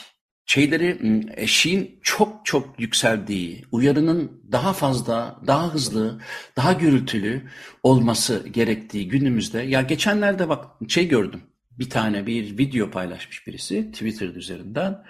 şeyleri eşiğin çok çok yükseldiği, uyarının daha fazla, daha hızlı, daha gürültülü olması gerektiği günümüzde ya geçenlerde bak şey gördüm. Bir tane bir video paylaşmış birisi Twitter üzerinden.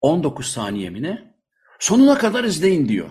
19 saniye mi ne? Sonuna kadar izleyin diyor.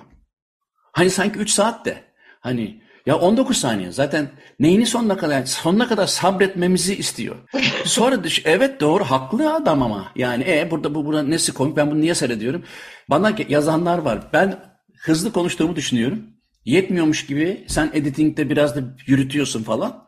Hani sanki 3 saat de. Hani ya 19 saniye zaten neyini sonuna kadar sonuna kadar sabretmemizi istiyor. Sonra düş evet doğru haklı adam ama yani e burada bu burada nesi komik ben bunu niye seyrediyorum? Bana yazanlar var. Ben hızlı konuştuğumu düşünüyorum. Yetmiyormuş gibi sen editingde biraz da yürütüyorsun falan.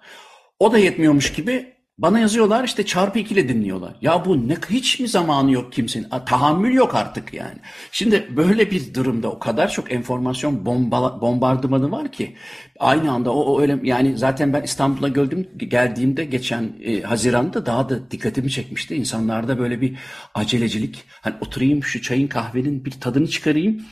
O da yetmiyormuş gibi bana yazıyorlar işte çarpı ikiyle dinliyorlar. Ya bu ne hiç mi zamanı yok kimsenin? A, tahammül yok artık yani. Şimdi böyle bir durumda o kadar çok enformasyon bomba, bombardımanı var ki aynı anda o, o öyle yani zaten ben İstanbul'a gördüm geldiğimde geçen e, Haziran'da daha da dikkatimi çekmişti. İnsanlarda böyle bir acelecilik. Hani oturayım şu çayın kahvenin bir tadını çıkarayım.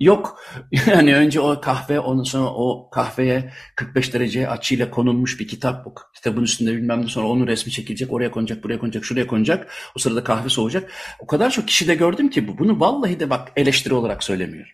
Yok. Yani önce o kahve, ondan sonra o kahveye 45 derece açıyla konulmuş bir kitap. O kitabın üstünde bilmem ne sonra onun resmi çekilecek, oraya konacak, buraya konacak, şuraya konacak. O sırada kahve soğuyacak. O kadar çok kişi de gördüm ki bu. Bunu vallahi de bak eleştiri olarak söylemiyorum.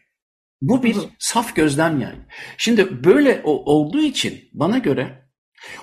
Bu bir saf gözlem yani. Şimdi böyle olduğu için bana göre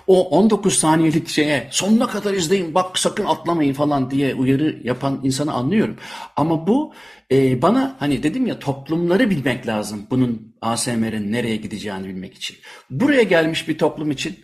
o 19 saniyelik şeye sonuna kadar izleyin bak sakın atlamayın falan diye uyarı yapan insanı anlıyorum. Ama bu e, bana hani dedim ya toplumları bilmek lazım bunun ASMR'in nereye gideceğini bilmek için. Buraya gelmiş bir toplum için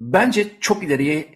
bence çok ileriye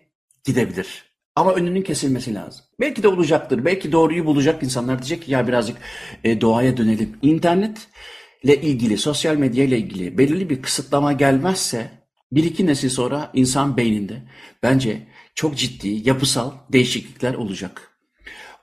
gidebilir. Ama önünün kesilmesi lazım. Belki de olacaktır. Belki doğruyu bulacak insanlar diyecek ki ya birazcık e, doğaya dönelim. İnternetle ilgili, sosyal medya ile ilgili belirli bir kısıtlama gelmezse bir iki nesil sonra insan beyninde bence çok ciddi yapısal değişiklikler olacak.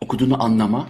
Okuduğunu anlama,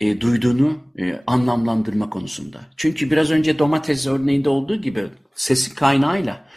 e, duyduğunu e, anlamlandırma konusunda. Çünkü biraz önce domates örneğinde olduğu gibi sesi kaynağıyla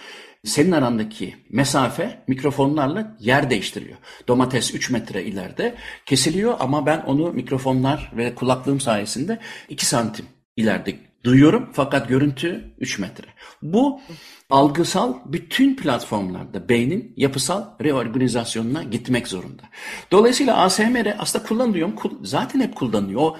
senin arandaki mesafe mikrofonlarla yer değiştiriyor. Domates 3 metre ileride kesiliyor ama ben onu mikrofonlar ve kulaklığım sayesinde 2 santim ileride duyuyorum fakat görüntü 3 metre. Bu algısal bütün platformlarda beynin yapısal reorganizasyonuna gitmek zorunda. Dolayısıyla ASMR aslında kullanılıyor. Zaten hep kullanılıyor. O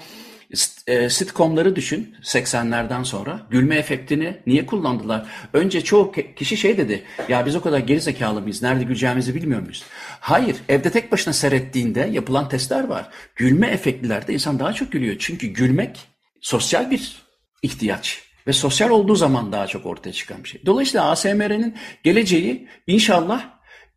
e, sitcomları düşün 80'lerden sonra. Gülme efektini niye kullandılar? Önce çoğu kişi şey dedi. Ya biz o kadar geri zekalı mıyız? Nerede güleceğimizi bilmiyor muyuz? Hayır. Evde tek başına seyrettiğinde yapılan testler var. Gülme efektlilerde insan daha çok gülüyor. Çünkü gülmek sosyal bir ihtiyaç ve sosyal olduğu zaman daha çok ortaya çıkan bir şey. Dolayısıyla ASMR'nin geleceği inşallah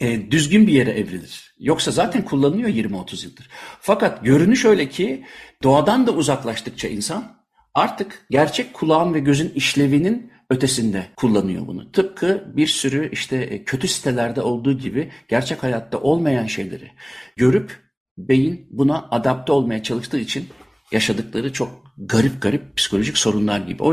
e, düzgün bir yere evrilir. Yoksa zaten kullanılıyor 20-30 yıldır. Fakat görünüş öyle ki doğadan da uzaklaştıkça insan artık gerçek kulağın ve gözün işlevinin ötesinde kullanıyor bunu. Tıpkı bir sürü işte e, kötü sitelerde olduğu gibi gerçek hayatta olmayan şeyleri görüp beyin buna adapte olmaya çalıştığı için yaşadıkları çok garip garip psikolojik sorunlar gibi. O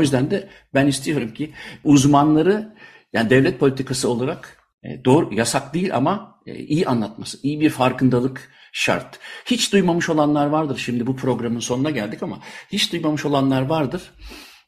yüzden de ben istiyorum ki uzmanları yani devlet politikası olarak e, doğru yasak değil ama e, iyi anlatması, iyi bir farkındalık şart. Hiç duymamış olanlar vardır. Şimdi bu programın sonuna geldik ama hiç duymamış olanlar vardır.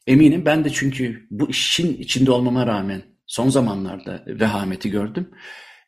Eminim ben de çünkü bu işin içinde olmama rağmen son zamanlarda vehameti gördüm.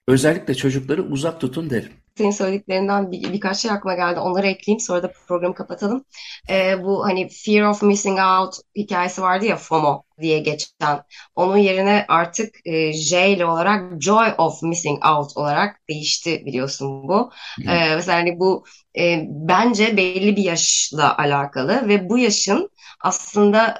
Özellikle çocukları uzak tutun derim. Senin söylediklerinden bir, birkaç şey aklıma geldi. Onları ekleyeyim sonra da programı kapatalım. Ee, bu hani fear of missing out hikayesi vardı ya FOMO diye geçen. Onun yerine artık e, J ile olarak joy of missing out olarak değişti biliyorsun bu. Ee, mesela hani bu e, bence belli bir yaşla alakalı ve bu yaşın aslında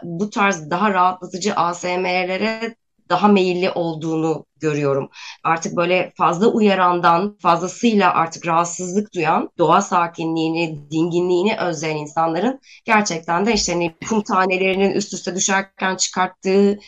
bu tarz daha rahatlatıcı ASMR'lere daha meyilli olduğunu görüyorum. Artık böyle fazla uyarandan fazlasıyla artık rahatsızlık duyan, doğa sakinliğini, dinginliğini özleyen insanların gerçekten de işte hani kum tanelerinin üst üste düşerken çıkarttığı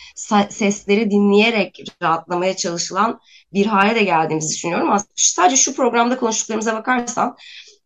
sesleri dinleyerek rahatlamaya çalışılan bir hale de geldiğimizi düşünüyorum. Sadece şu programda konuştuklarımıza bakarsan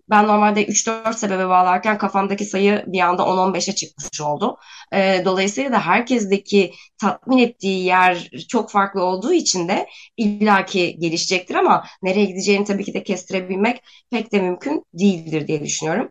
ben normalde 3-4 sebebe bağlarken kafamdaki sayı bir anda 10-15'e çıkmış oldu. E, dolayısıyla da herkesteki tatmin ettiği yer çok farklı olduğu için de illaki gelişecektir ama nereye gideceğini tabii ki de kestirebilmek pek de mümkün değildir diye düşünüyorum.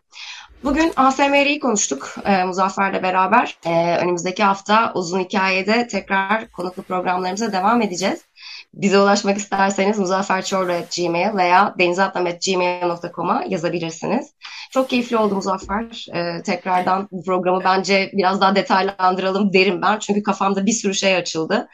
Bugün ASMR'yi konuştuk e, Muzaffer'le beraber. E, önümüzdeki hafta uzun hikayede tekrar konuklu programlarımıza devam edeceğiz. Bize ulaşmak isterseniz muzafferçorlu.gmail veya denizatlam.gmail.com'a yazabilirsiniz. Çok keyifli oldu Muzaffer. Ee, tekrardan bu programı bence biraz daha detaylandıralım derim ben. Çünkü kafamda bir sürü şey açıldı.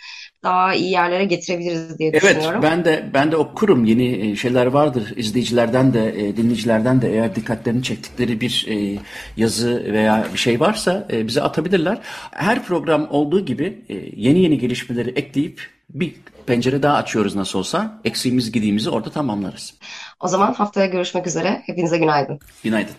Daha iyi yerlere getirebiliriz diye düşünüyorum. Evet ben de ben de okurum yeni e, şeyler vardır. İzleyicilerden de e, dinleyicilerden de eğer dikkatlerini çektikleri bir e, yazı veya bir şey varsa bize atabilirler. Her program olduğu gibi yeni yeni gelişmeleri ekleyip bir pencere daha açıyoruz nasıl olsa. Eksiğimiz gidiğimizi orada tamamlarız. O zaman haftaya görüşmek üzere. Hepinize günaydın. Günaydın.